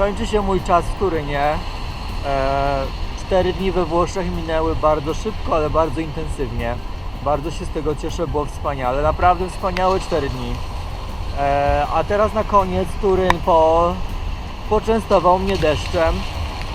Kończy się mój czas w Turynie. E, Cztery dni we Włoszech minęły bardzo szybko, ale bardzo intensywnie. Bardzo się z tego cieszę, było wspaniale. Naprawdę wspaniałe cztery dni. E, a teraz na koniec Turyn po, poczęstował mnie deszczem.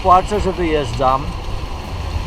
Płaczę, że wyjeżdżam.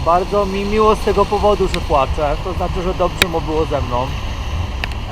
Bardzo mi miło z tego powodu, że płaczę. To znaczy, że dobrze mu było ze mną.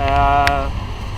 E,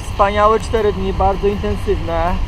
wspaniałe 4 dni, bardzo intensywne.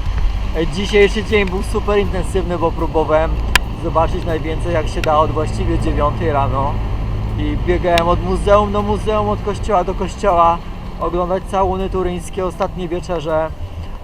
E, Dzisiejszy dzień był super intensywny, bo próbowałem zobaczyć najwięcej jak się da od właściwie 9 rano. I biegałem od muzeum do muzeum, od kościoła do kościoła, oglądać całuny turyńskie, ostatnie wieczerze.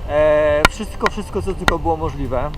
E, wszystko, wszystko co tylko było możliwe.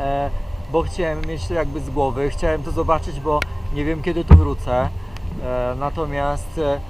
E, bo chciałem mieć to jakby z głowy, chciałem to zobaczyć, bo nie wiem kiedy tu wrócę. E, natomiast e,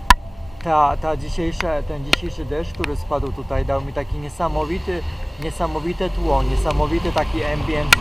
ta, ta dzisiejsza, ten dzisiejszy deszcz, który spadł tutaj, dał mi taki niesamowity, niesamowite tło, niesamowity taki ambient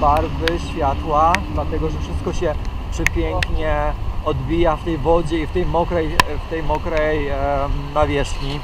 barwy, światła, dlatego że wszystko się przepięknie odbija w tej wodzie i w tej mokrej, w tej mokrej em, nawierzchni.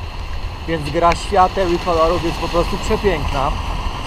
Więc gra świateł i kolorów jest po prostu przepiękna.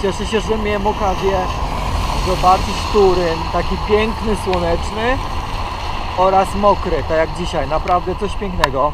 Cieszę się, że miałem okazję zobaczyć Turyn, taki piękny, słoneczny oraz mokry, tak jak dzisiaj. Naprawdę coś pięknego.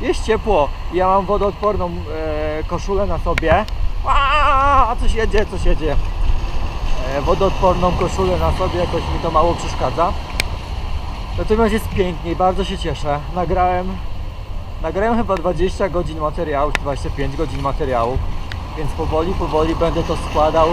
Jest ciepło. Ja mam wodoodporną e, koszulę na sobie. A, coś jedzie, coś jedzie. E, wodoodporną koszulę na sobie, jakoś mi to mało przeszkadza. Natomiast jest pięknie i bardzo się cieszę. Nagrałem, nagrałem chyba 20 godzin materiału, czy 25 godzin materiału, więc powoli, powoli będę to składał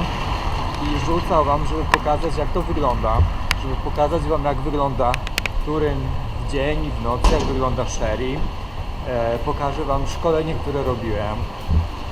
i rzucał Wam, żeby pokazać jak to wygląda, żeby pokazać Wam jak wygląda Turyn w dzień i w nocy, jak wygląda Sherry. E, pokażę Wam szkolenie, które robiłem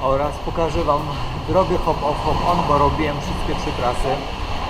oraz pokażę Wam drogę hop off, hop on, bo robiłem wszystkie trzy trasy,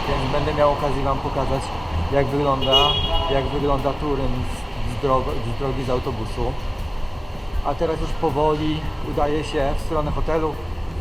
więc będę miał okazję Wam pokazać jak wygląda, jak wygląda Turyn z, drogi, z drogi z autobusu. A teraz już powoli udaję się w stronę hotelu,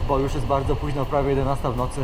bo już jest bardzo późno, prawie 11 w nocy.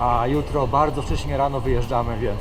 A jutro bardzo wcześnie rano wyjeżdżamy, więc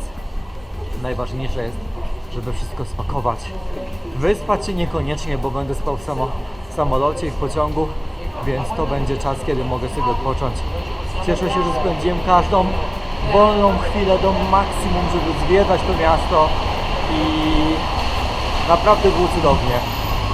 najważniejsze jest, żeby wszystko spakować. Wyspać się niekoniecznie, bo będę spał w, samo, w samolocie i w pociągu, więc to będzie czas, kiedy mogę sobie odpocząć. Cieszę się, że spędziłem każdą wolną chwilę do maksimum, żeby zwiedzać to miasto i naprawdę było cudownie.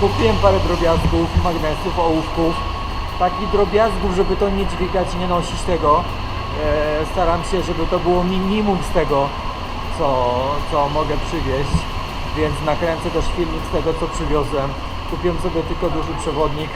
Kupiłem parę drobiazgów, magnesów, ołówków, takich drobiazgów, żeby to nie dźwigać, nie nosić tego. E, staram się, żeby to było minimum z tego, co, co mogę przywieźć, więc nakręcę też filmik z tego, co przywiozłem. Kupiłem sobie tylko duży przewodnik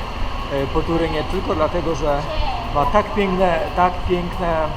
e, po Turynie, tylko dlatego, że ma tak piękne, tak piękne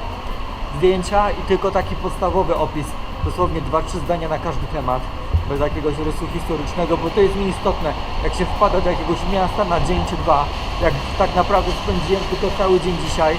zdjęcia i tylko taki podstawowy opis, dosłownie 2-3 zdania na każdy temat, bez jakiegoś rysu historycznego, bo to jest mi istotne, jak się wpada do jakiegoś miasta na dzień czy dwa, jak tak naprawdę spędziłem tylko cały dzień dzisiaj,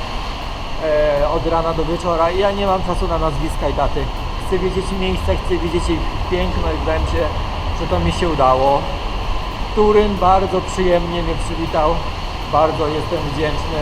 e, od rana do wieczora i ja nie mam czasu na nazwiska i daty. Chcę wiedzieć miejsca, chcę wiedzieć ich piękno i wydaje mi się, że to mi się udało. Turyn bardzo przyjemnie mnie przywitał, bardzo jestem wdzięczny.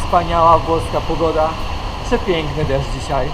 Wspaniała włoska pogoda, przepiękny deszcz dzisiaj.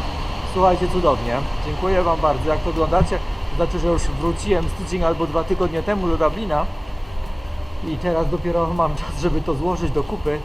Słuchajcie, cudownie. Dziękuję Wam bardzo. Jak to oglądacie, znaczy, że już wróciłem z tydzień albo dwa tygodnie temu do Dublina i teraz dopiero mam czas, żeby to złożyć do kupy,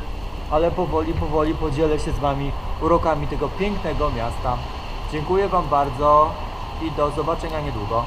ale powoli, powoli podzielę się z Wami urokami tego pięknego miasta. Dziękuję Wam bardzo i do zobaczenia niedługo.